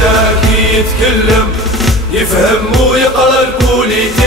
هنا كي يتكلم يفهم ويقرأ الكوليتين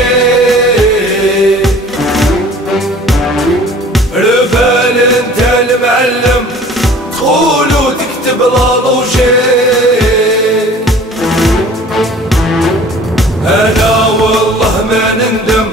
ربال أنت المعلم تقول وتكتب لا لوجيك أنا والله ما نندم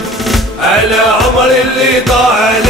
على عمري اللي ضاع عليه.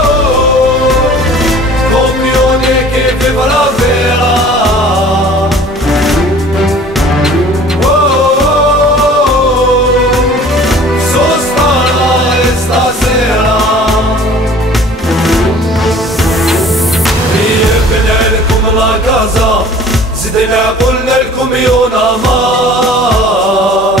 زدنا قلنا لكم يونا مار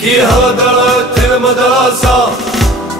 كي هدرت المدرسة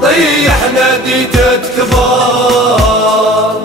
طيحنا ديتات كبار.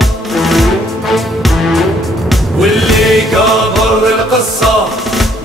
واللي قابر القصة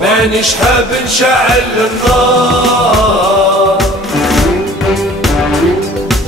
مانيش حاب نشعل النار.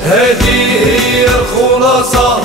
هذه هي الخلاصة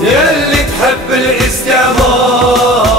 يلي تحب الاستعمار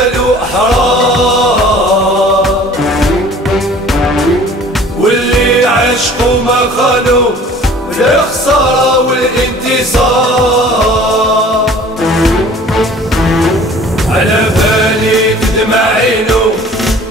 قالوا حرام. واللي عشقوا ما خانوا الخسارة والانتصار. على بالي تدمع عينه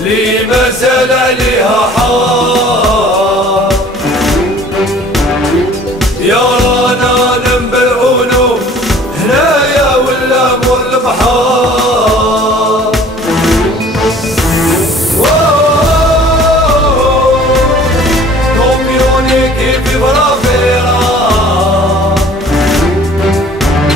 ليه ما زال عليها حرام.